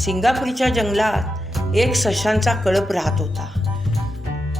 सिंगापूरच्या जंगलात एक सशांचा कळप राहत होता.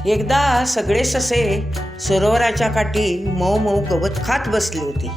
एकदा सगळे ससे सरोवराच्या काठी मऊ मऊ गवत खात बसले होते.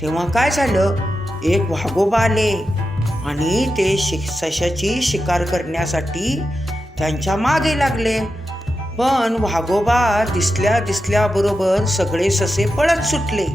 तेव्हा काय झालं? एक वाघोबा आले आणि ते शि सशाची शिकार करण्यासाठी त्यांच्या मागे लागले. पण वाघोबा दिसल्या दिसल्याबरोबर सगळे ससे पळत सुटले.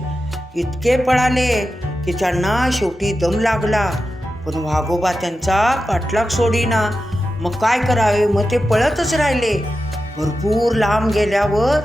इतके पळाले की त्यांना शेवटी दम लागला. पण वाघोबा त्यांचा पाठलाग सोडीना. मग काय करावे? मग ते पळतच राहिले. भरपूर लांब गेल्यावर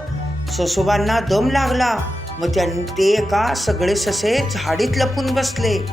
ससोबांना दम लागला. मग त्यां ते एका सगळे ससे झाडीत लपून बसले.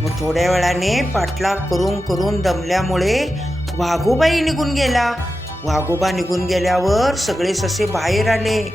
मग थोड्या वेळाने पाठलाग करून करून दमल्यामुळे वाघोबाही निघून गेला. वाघोबा निघून गेल्यावर सगळे ससे बाहेर आले.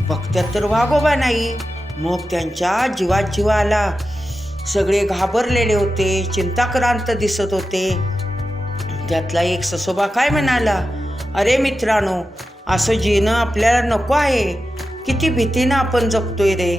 बघत्यात तर वाघोबा नाही. मग त्यांच्या जीवात जीवा आला. सगळे घाबरलेले होते चिंताक्रांत दिसत होते. त्यातला एक ससोबा काय म्हणाला अरे मित्रांनो असं जीणं आपल्याला नको आहे. किती भीतीनं आपण जगतोय रे.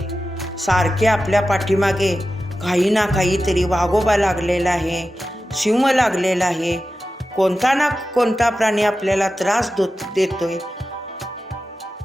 सारखे आपल्या पाठीमागे काही ना काहीतरी वाघोबा लागलेला आहे सिंह लागलेला आहे. कोणता ना कोणता प्राणी आपल्याला त्रास दो देतोय.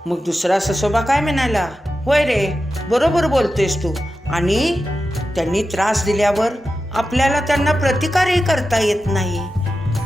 मग दुसरा ससोबा काय म्हणाला होय रे बरोबर बोलतोयस तू. आणि त्यांनी त्रास दिल्यावर आपल्याला त्यांना प्रतिकारही करता येत नाही.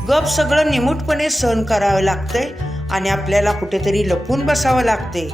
गप सगळं निमूटपणे सहन करावं लागतंय आणि आपल्याला कुठेतरी लपून बसावं लागते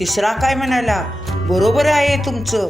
तिसरा काय म्हणाला? बरोबर आहे तुमचं.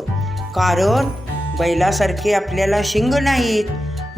कारण बैलासारखे आपल्याला शिंग नाहीत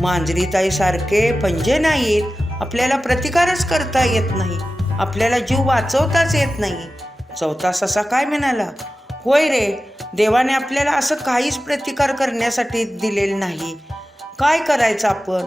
मांजरीताईसारखे पंजे नाहीत आपल्याला प्रतिकारच करता येत नाही. आपल्याला जीव वाचवताच येत नाही. चौथा ससा काय म्हणाला? होय रे देवाने आपल्याला असं काहीच प्रतिकार करण्यासाठी दिलेलं नाही. काय करायचं आपण?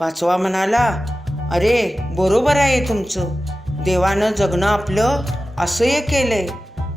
पाचवा म्हणाला अरे बरोबर आहे तुमचं. देवानं जगणं आपलं असंही केलंय.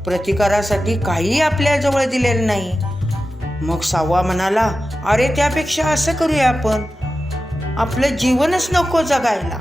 प्रतिकारासाठी काहीही आपल्याजवळ दिलेलं नाही. मग सहावा म्हणाला अरे त्यापेक्षा असं करूया आपण. आपलं जीवनच नको जगायला.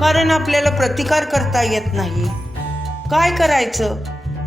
कारण आपल्याला प्रतिकार करता येत नाही. काय करायचं?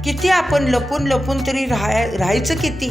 किती आपण लपून लपून तरी राहाय राहायचं किती?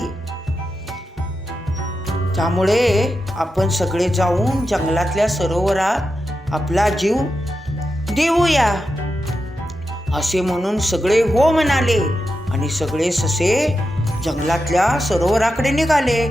त्यामुळे आपण सगळे जाऊन जंगलातल्या सरोवरात आपला जीव देऊया. असे म्हणून सगळे हो म्हणाले आणि सगळे ससे जंगलातल्या सरोवराकडे निघाले.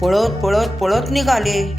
पळत पळत पळत निघाले.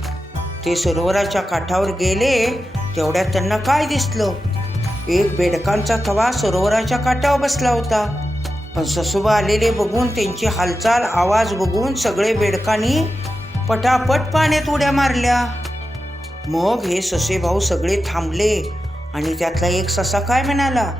ते सरोवराच्या काठावर गेले तेवढ्यात त्यांना काय दिसलं? एक बेडकांचा थवा सरोवराच्या काठावर बसला होता. पण ससोबा आलेले बघून त्यांची हालचाल आवाज बघून सगळे बेडकांनी पटापट पाण्यात उड्या मारल्या. मग हे ससे भाऊ सगळे थांबले आणि त्यातला एक ससा काय म्हणाला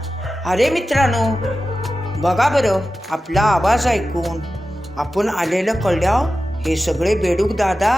अरे मित्रांनो बघा बरं आपला आवाज ऐकून आपण आलेलं कळल्याव हे सगळे बेडूक दादा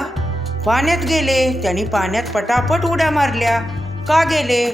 पाण्यात गेले. त्यांनी पाण्यात पटापट उड्या मारल्या. का गेले?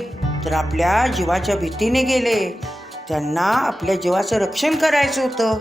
तर आपल्या जीवाच्या भीतीने गेले. त्यांना आपल्या जीवाचं रक्षण करायचं होतं.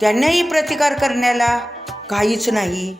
त्यांनाही प्रतिकार करण्याला काहीच नाही.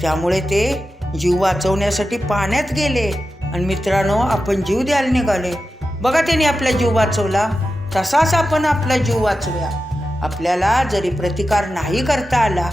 त्यामुळे ते जीव वाचवण्यासाठी पाण्यात गेले. आणि मित्रांनो आपण जीव द्यायला निघाले. बघा त्यांनी आपला जीव वाचवला. तसाच आपण आपला जीव वाचवूया. आपल्याला जरी प्रतिकार नाही करता आला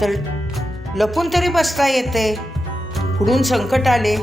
तर लपून तरी बसता येते. पुढून संकट आले.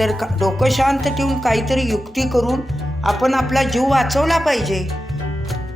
तर डोकं शांत ठेवून काहीतरी युक्ती करून आपण आपला जीव वाचवला पाहिजे.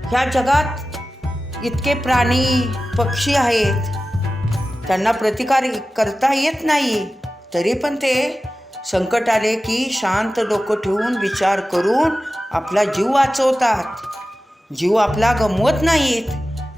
ह्या जगात इतके प्राणी पक्षी आहेत. त्यांना प्रतिकार करता येत नाही. तरी पण ते संकट आले की शांत डोकं ठेवून विचार करून आपला जीव वाचवतात. जीव आपला गमवत नाहीत.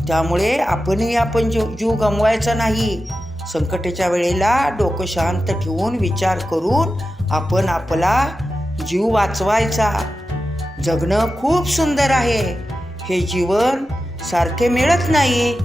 त्यामुळे आपणही आपण जीव जीव गमवायचा नाही. संकटाच्या वेळेला डोकं शांत ठेवून विचार करून आपण आपला जीव वाचवायचा. जगणं खूप सुंदर आहे. हे जीवन सारखे मिळत नाही.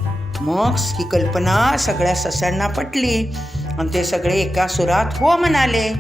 मग ही कल्पना सगळ्या सस्यांना पटली. आणि ते सगळे एका सुरात हो म्हणाले.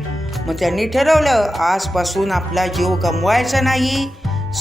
मग त्यांनी ठरवलं आजपासून आपला जीव गमवायचा नाही.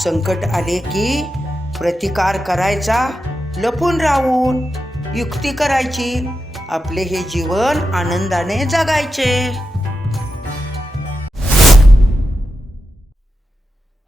संकट आले की प्रतिकार करायचा लपून राहून युक्ती करायची. आपले हे जीवन आनंदाने जगायचे.